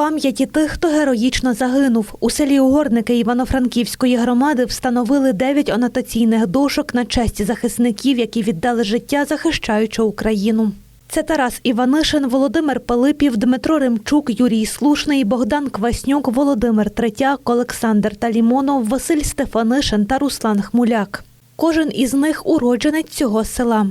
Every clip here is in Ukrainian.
пам'яті тих, хто героїчно загинув. У селі Угорники Івано-Франківської громади встановили дев'ять анотаційних дошок на честь захисників, які віддали життя, захищаючи Україну. Це Тарас Іванишин, Володимир Пилипів, Дмитро Римчук, Юрій Слушний, Богдан Кваснюк, Володимир Третяк, Олександр Талімонов, Василь Стефанишин та Руслан Хмуляк. Кожен із них уродженець цього села.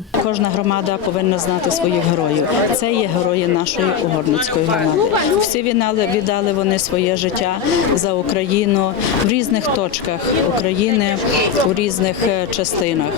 Кожна громада повинна знати своїх героїв. Це є герої нашої угорницької громади. Всі віддали, віддали вони своє життя за Україну в різних точках України, у різних е, частинах.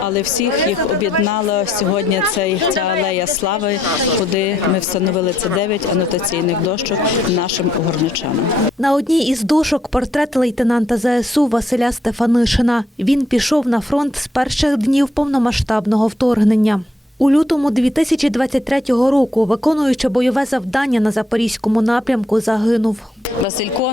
Але всіх їх об'єднала сьогодні цей ця алея слави, куди ми встановили це дев'ять анотаційних дощок нашим угорничанам. На одній із дошок портрет лейтенанта ЗСУ Василя Стефанишина. Він пішов на фронт з перших днів повномасштабного вторгнення. У лютому 2023 року, виконуючи бойове завдання на запорізькому напрямку, загинув. Василько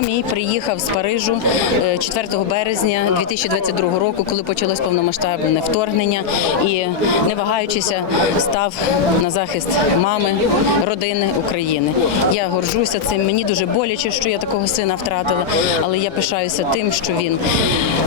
мій приїхав з Парижу е, 4 березня 2022 року, коли почалось повномасштабне вторгнення, і не вагаючися став на захист мами, родини України. Я горжуся цим. Мені дуже боляче, що я такого сина втратила, але я пишаюся тим, що він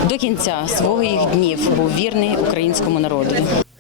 до кінця своїх днів був вірний українському народу.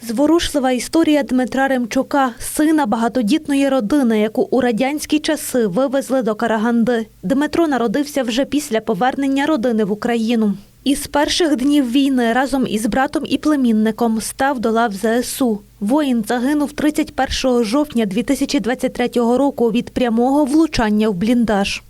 Зворушлива історія Дмитра Ремчука, сина багатодітної родини, яку у радянські часи вивезли до Караганди. Дмитро народився вже після повернення родини в Україну. Із перших днів війни разом із братом і племінником став до лав ЗСУ. Воїн загинув 31 жовтня 2023 року від прямого влучання в бліндаж.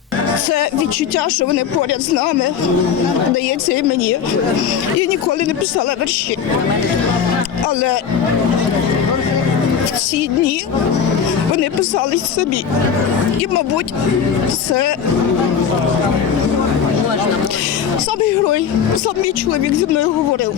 Це відчуття, що вони поряд з нами, дається і мені. Я ніколи не писала вірші. Але в ці дні вони писали собі. І, мабуть, це самий герой, сам мій чоловік зі мною говорив.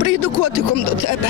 Прийду котиком до тебе,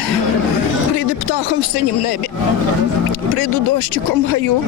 прийду птахом в синім небі, прийду дощиком гаю,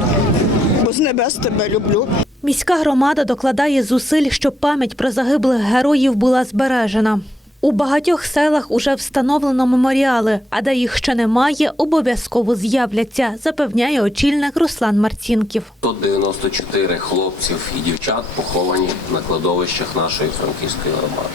бо з небес тебе люблю. Міська громада докладає зусиль, щоб пам'ять про загиблих героїв була збережена. У багатьох селах уже встановлено меморіали, а де їх ще немає, обов'язково з'являться, запевняє очільник Руслан Марцінків. 194 хлопців і дівчат поховані на кладовищах нашої франківської громади.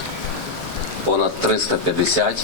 Понад 350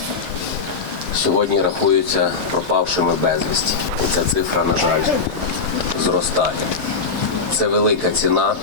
сьогодні рахуються пропавшими безвісті. І ця цифра, на жаль, зростає. Це велика ціна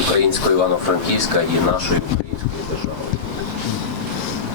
українського Івано-Франківська і нашої української держави.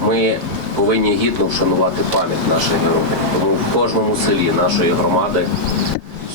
Ми повинні гідно вшанувати пам'ять наших героїв. Тому в кожному селі нашої громади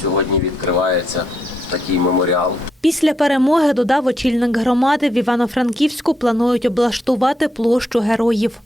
сьогодні відкривається такий меморіал. Після перемоги, додав очільник громади, в Івано-Франківську планують облаштувати площу героїв.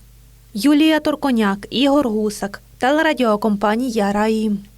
Юлія Торконяк, Ігор Гусак, телерадіокомпанія Раї.